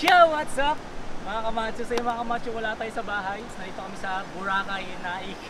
Yo, what's up? Mga kamacho, sa mga kamacho, wala tayo sa bahay. Narito kami sa Boracay, Naik.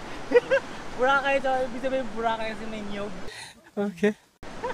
Boracay ito, ibig sabihin Boracay kasi may niyog. Okay.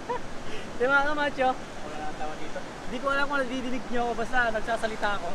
sa mga kamacho, wala na tawa dito. Hindi ko alam kung nadidinig nyo ako, basta nagsasalita ako.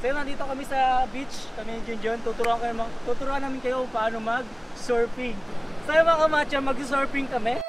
So yun, nandito kami sa beach, kami yung Junjun. Tuturuan, kayo, tuturuan namin kayo paano mag-surfing. So mga kamacho, mag-surfing kami.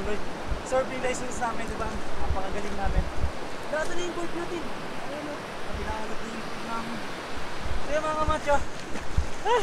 Tuloy. Surfing license namin, di ba? Napakagaling namin. Nasa na yung board natin. Ayun o. Pinakamit na yung namin. Kaya mga kamacho, ay,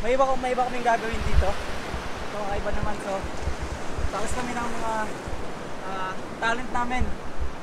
may iba, may iba kaming gagawin dito. So, iba naman. So, tapos kami ng mga ah, talent namin.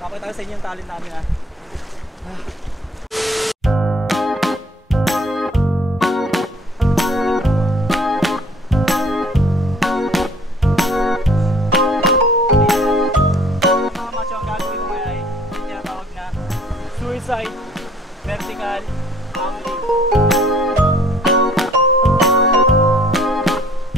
Pakita ko sa inyo yung talent namin ha. mga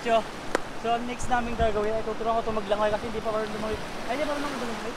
kamacho. So, ang next namin gagawin ay tuturuan ko ito maglangoy kasi hindi pa marunong lumangoy. Ay, hindi marunong lumangoy?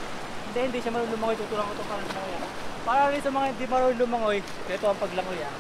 Hindi, hindi siya marunong lumangoy. Tuturuan ko ito para lumangoy. ah. Para rin sa mga hindi marunong lumangoy, ito ang paglangoy ah.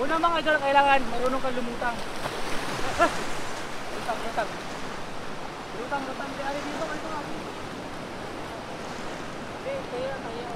Una mga girl, kailangan marunong kang lumutang. Lutang, lutang. Lutang, lutang. Ari dito, dito. Hindi, tayo, tayo.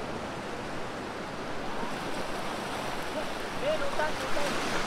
Hindi, lutang, lutang.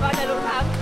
O, di ba nalutang?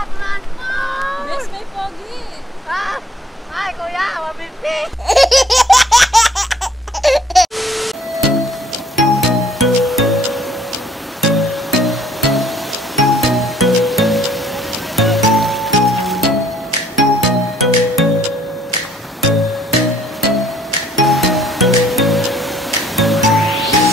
Bes, may pogi. Ha? Ay, kuya, mabibig!